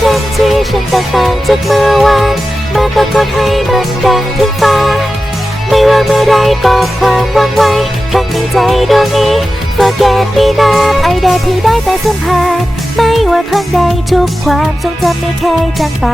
ฉันที่ฉันแตกต่างจากเมื่อวาน มาตะโกนให้มันดังถึงฟ้า ไม่ว่าเมื่อไรก็ความหวังไวข้างในใจดวงนี้ Forget me not ไอเดียที่ได้แต่สัมผัสไม่ว่าครั้งใดทุกความทรงจำไม่เคยจางไป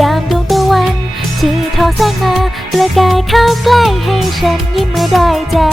ยามดวงตะวัน ที่ทอแสงมาประกายเข้าใกล้ให้ฉันยิ้มเมื่อได้เจอ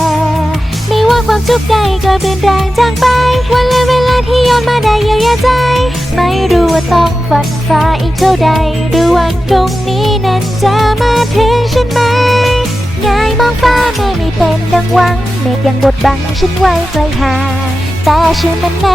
ไม่ว่าความทุกข์ใดก็เปลี่ยนแรงจางไป วันและเวลาที่ย้อนมาได้ ว่าต้องฝันฝ่าอีกเท่าใด หรือวันพรุ่งนี้นั้นจะมาถึงฉันไหมง่ายมองฟ้าแม่ม่เป็นดังหวัง เมฆยังบดบังฉันไว้ไกลห่างแต่เชื่อมันใน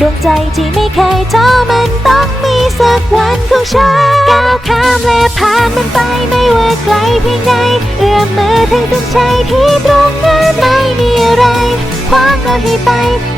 ดวงใจที่ไม่เคยท้อมันต้องมีสักวันของฉันก้าวข้ามและผ่านมันไปไม่ว่าไกลเพียงใดเอื้อมมือถึงเส้นชัยที่ตรงนั้นไม่มีอะไร ขวางเราให้ไป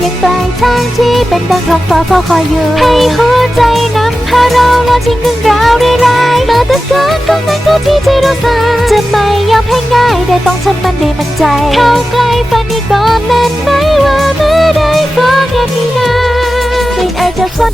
ยังปลายทางที่เป็นดังทองฟ้าเฝ้าคอยอยู่ ให้หัวใจนำพาเราแล้วทิ้งเรื่องราวร้ายๆมาตะเกินก็งนั้นก็ที่ใจเราสาจะไม่ยอมให้ง่าย ได้ต้องทำมันได้มันใจ เข้าใกล้ฝันอีกก่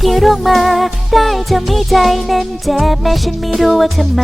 ที่ร่วงมา ได้ทำให้ใจเน้นเจ็บแม้ฉันไม่รู้ว่าทำไม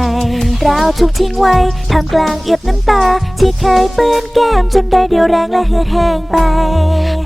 เราถูกทิ้งไว้ทำกลางเอียบน้ำตา ที่เคยเปื้อนแก้มจนได้เดียวแรงและเหือดแห้งไป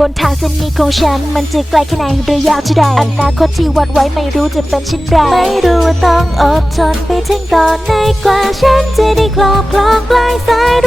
บนทางเส้นนี้ของฉันมันจะไกลแค่ไหนหรือยาวเท่าใดอนาคตที่วัดไว้ไม่รู้จะเป็นเช่นไรไม่รู้ว่าต้องอดทนไปถึงตอนไหนกว่าฉันจะได้คลอบคลองปลายสายด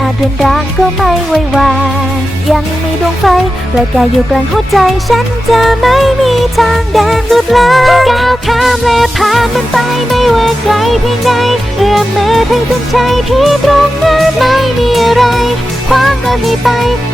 อาจเรือนร่างก็ไม่ไหววานยังมีดวงไฟประกายอยู่กลางหัวใจ ฉันจะไม่มีทางแดนสุดลาก้าวข้ามและผ่านมันไปไม่ว่าไกลเพียงใดเอื้อมมือถึงเส้นชัยที่ตรงนั้นไม่มีอะไรขวางเราให้ไป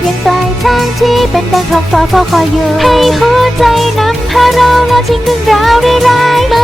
ยังปลายทางที่เป็นดังท้องฟ้าเฝ้าคอยอยู่ ให้หัวใจนำพาเราแล้วทิ้งเรื่องราวร้ายๆ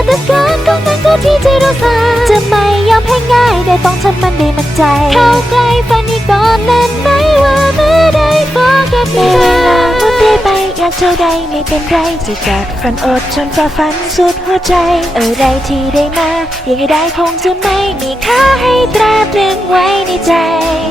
ได้มันใจ เข้าใกล้ฝันอีกก่อนนั้นไม่ว่าเมื่อใด forget me เวลาหมดไปอยากเท่าใดไม่เป็นไรจะกัดฟันอดจนฝ่าฟันสุดหัวใจอะไรที่ได้มายังไงได้คงจะไม่มีค่าให้ตราตรึงไว้ในใจ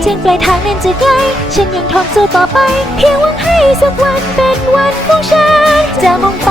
ถึงปลายทางนั้นจะไกลฉันยังทนสู้ต่อไป เพียงหวังให้สักวันเป็นวันของฉันจะมองไป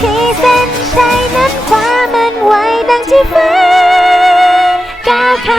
ที่เส้นชัยนั้นคว้ามันไว้ดังที่ฝันก้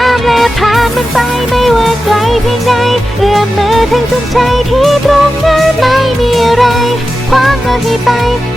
าวข้ามและผ่านมันไปไม่ว่าไกลเพียงใดเอื้อมมือถึงเส้นชัยที่ตรงนั้นไม่มีอะไรขวางเราให้ไป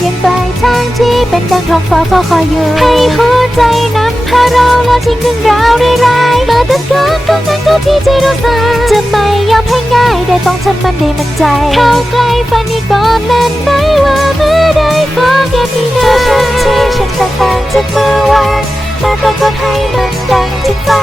ยังปลายทางที่เป็นดังท้องฟ้าเฝ้าคอยอยู่ให้หัวใจนำพาเราแล้วทิ้งเรื่องราวร้ายๆมาตะเกินตรงนั้นก็ที่ใจเราสาจะไม่ยอมให้ง่ายได้ต้องทำมันได้มันใจ เข้าใกล้ฝันอีกก่อนนั้นไม่ว่าเมื่อใด forget me not ฉันที่ฉันแตกต่างจากเมื่อวาน มาตะโกนให้มันดังถึงฟ้า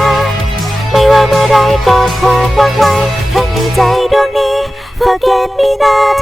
ไม่ว่าเมื่อไรก็ความหวังไว้ข้งในใจดวงนี้ forget me not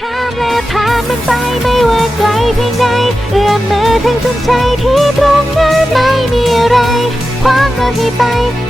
ข้ามและผ่านมันไปไม่ว่าไกลเพียงใดเอื้อมมือถึงเส้นชัยที่ตรงนั้นไม่มีอะไรขวางเราให้ไป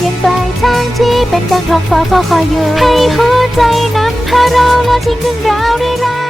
ยังปลายทางที่เป็นดังท้องฟ้าเฝ้าคอยอยู่ ให้หัวใจนำพาเราแล้วทิ้งเรื่งราวร้ายๆ